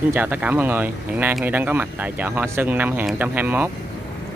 Xin chào tất cả mọi người. Hiện nay Huy đang có mặt tại chợ Hoa sưng năm 2021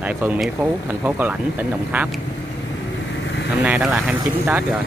Tại phường Mỹ Phú, thành phố Cao Lãnh, tỉnh Đồng Tháp. Hôm nay đã là 29 Tết rồi.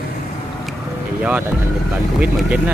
Thì do tình hình dịch bệnh Covid-19 nó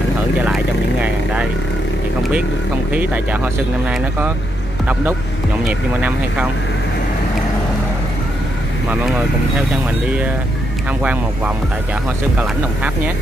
ảnh hưởng trở lại trong những ngày gần đây Thì không biết không khí tại chợ Hoa sưng năm nay nó có đông đúc, nhộn nhịp như mọi năm hay không? Mời mọi người cùng theo chân mình đi ờ, tham quan một vòng tại chợ Hoa sưng Cao Lãnh, Đồng Tháp nhé.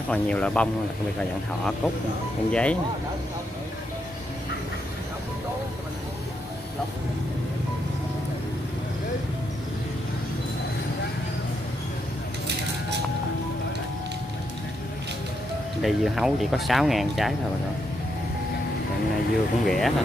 Rất là nhiều loại bông, đặc biệt là dạng thọ, cúc bông giấy. Đây dưa hấu chỉ có 6.000 trái thôi rồi hôm nay dưa cũng rẻ thôi.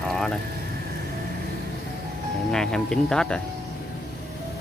Thọ đây. Hiện nay 29 Tết rồi.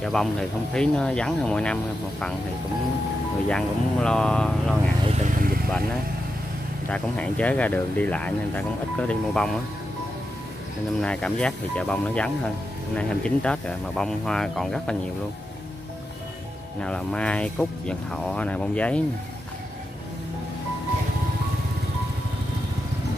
Chợ bông thì không khí nó vắng hơn mỗi năm, một phần thì cũng người dân cũng lo lo ngại tình hình dịch bệnh á. Người ta cũng hạn chế ra đường đi lại nên người ta cũng ít có đi mua bông á. Nên năm nay cảm giác thì chợ bông nó vắng hơn. Hôm nay 29 Tết rồi mà bông hoa còn rất là nhiều luôn. Nào là mai cúc vàng thọ này bông giấy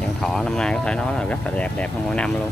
vàng thọ năm nay có thể nói là rất là đẹp đẹp hơn mỗi năm luôn.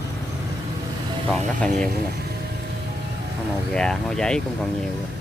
Còn rất là nhiều luôn nè. Hoa màu gà, hoa giấy cũng còn nhiều rồi.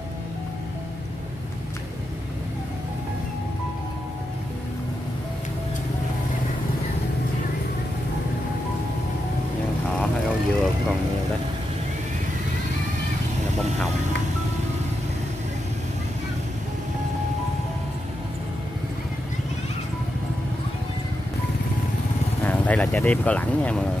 Đây là chợ đêm Cao Lãnh nha mọi người.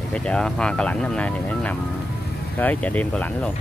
Thì cái chợ hoa Cao Lãnh năm nay thì nó nằm kế chợ đêm Cao Lãnh luôn.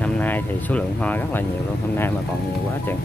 Hôm nay thì số lượng hoa rất là nhiều luôn, hôm nay mà còn nhiều quá chừng.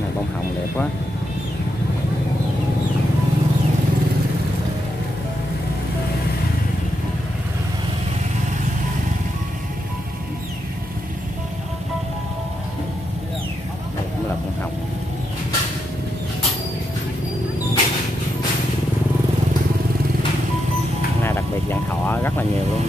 Này bông hồng đẹp quá.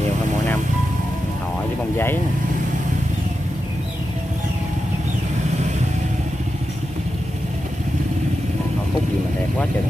Nhiều hơn mỗi năm. Thọ với bông giấy này. hoa cúc gì mà đẹp quá chừng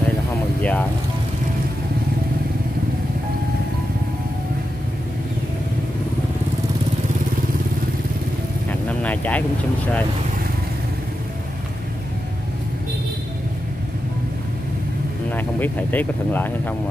đây là hoa mừng giờ nay cũng xinh xài hôm nay không biết thời tiết có thuận lợi hay không mà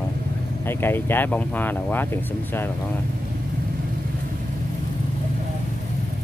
thấy cây trái bông hoa là quá chừng xinh xê bà con ơi.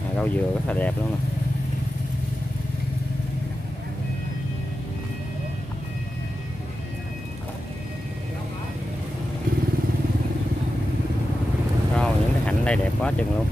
À, rau dừa rất là đẹp luôn nè. Rau những cái hạnh đây đẹp quá chừng luôn.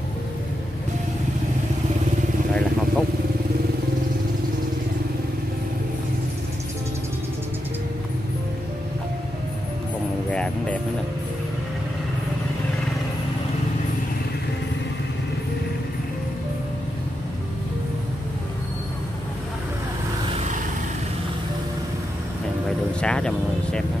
Xá cho mọi người xem ha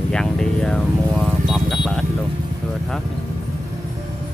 người dân đi ờ, mua bông rất là ít luôn, thưa thớt.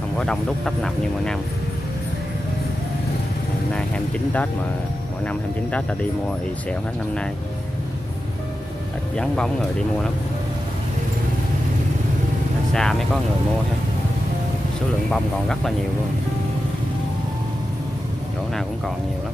Không có đông đúc tấp nập như mọi năm. Hôm nay 29 Tết mà, mỗi năm 29 Tết ta đi mua thì xẹo hết năm nay. Ít vắng bóng người đi mua lắm. Ở xa mới có người mua thôi. Số lượng bông còn rất là nhiều luôn. Chỗ nào cũng còn nhiều lắm.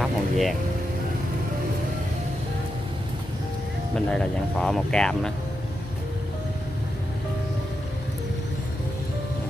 Thọ pháp màu vàng. Bên đây là dạng thọ màu cam đó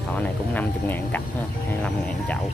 thọ này cũng 50 ngàn cặp 25 ngàn chậu.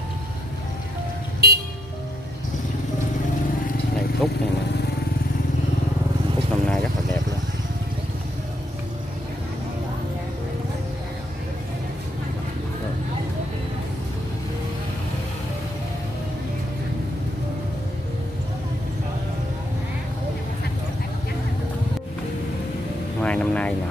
Này cúc này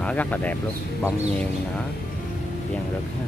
nở rất là đẹp luôn. Bông nhiều nở. Vàng rực ha.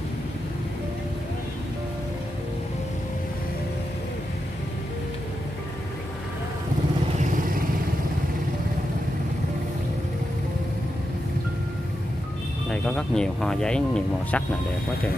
Đây có rất nhiều hoa giấy, nhiều màu sắc là đẹp quá trời.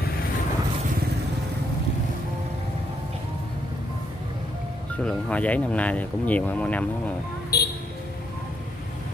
Số lượng hoa giấy năm nay thì cũng nhiều hơn mỗi năm đó rồi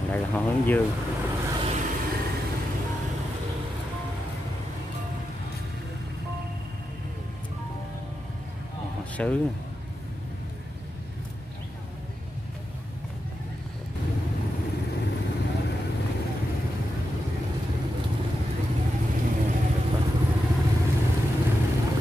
đây là hoa hướng dương. Sứ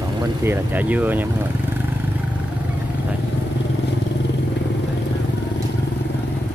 còn bên kia là chả dưa nha mọi người đây.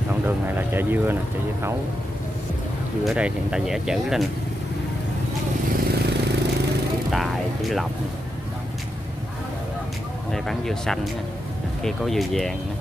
con đường này là chợ dưa nè, chợ dưa hấu dưa ở đây hiện tại vẽ chữ lên chữ tài, chữ lộc đây, bán dưa xanh nè. Kia có dưa vàng nè.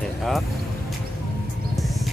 Đây, ớt.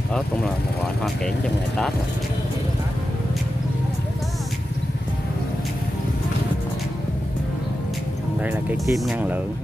Ớt cũng là một loại hoa kiển trong ngày tết này. đây là cây kim năng lượng.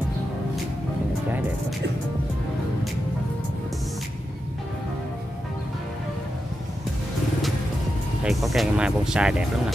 Đây có cây mai bonsai đẹp lắm nè.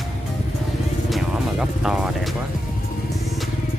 Nhỏ mà gốc to đẹp quá.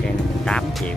Cây này 18 triệu.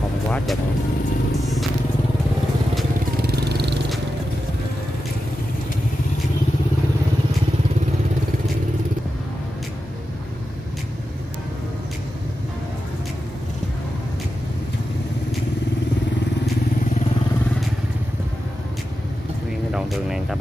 Không quá chừng.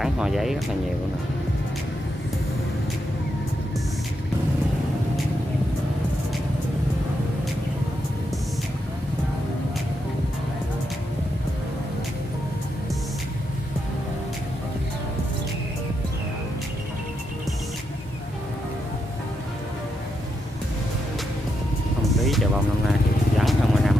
Bán hoa giấy rất là nhiều.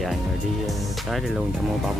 Dài rồi người đi ờ, tới đi luôn cho mua bông.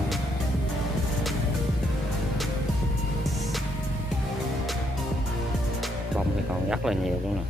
Bông thì còn rất là nhiều luôn nè.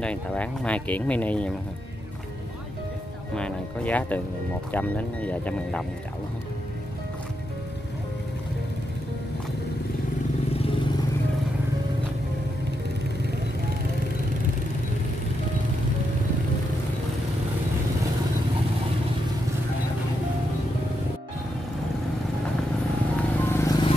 Đây người ta bán mai kiển mini vậy mà. Mai này có giá từ 100 đến vài trăm ngàn đồng một chậu. hết.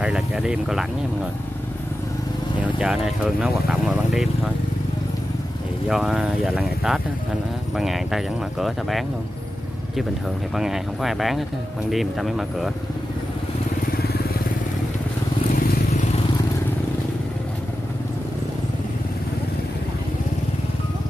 Đây là chợ đêm Cao Lãnh nha mọi người. Thì chợ này thường nó hoạt động vào ban đêm thôi. Thì do giờ là ngày Tết đó, nên ban ngày người ta vẫn mở cửa người ta bán luôn. Chứ bình thường thì ban ngày không có ai bán hết ban đêm người ta mới mở cửa.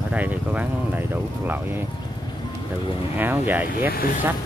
Ở đây thì có bán đầy đủ các loại từ quần áo giày dép túi sách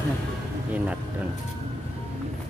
dây nịch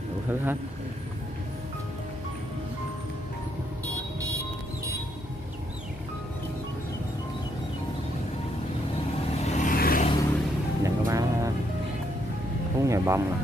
đủ thứ hết. nghề bông nè.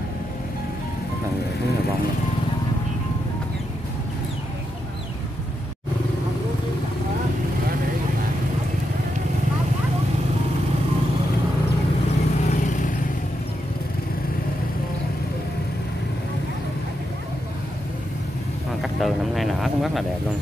Rất là người hướng nghề bông nè. Cắt tường năm nay nở cũng rất là đẹp luôn.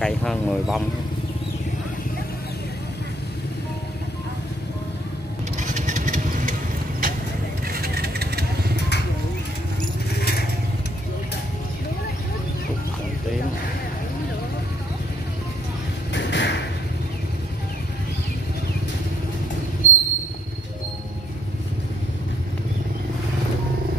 Cây hơn 10 bông.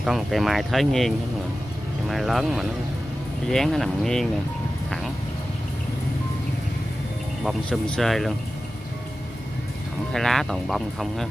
Đây có một cây mai thới nghiêng nữa mọi người cây mai lớn mà nó cái dáng nó nằm nghiêng nè thẳng. Bông sum xê luôn. Không thấy lá toàn bông không ha.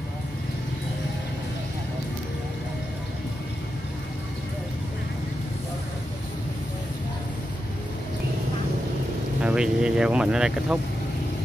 À, video của mình ở đây kết thúc.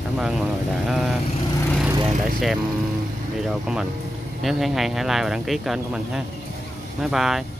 Cảm ơn mọi người đã thời gian đã xem video của mình. Nếu thấy hay hãy like và đăng ký kênh của mình ha bye bye.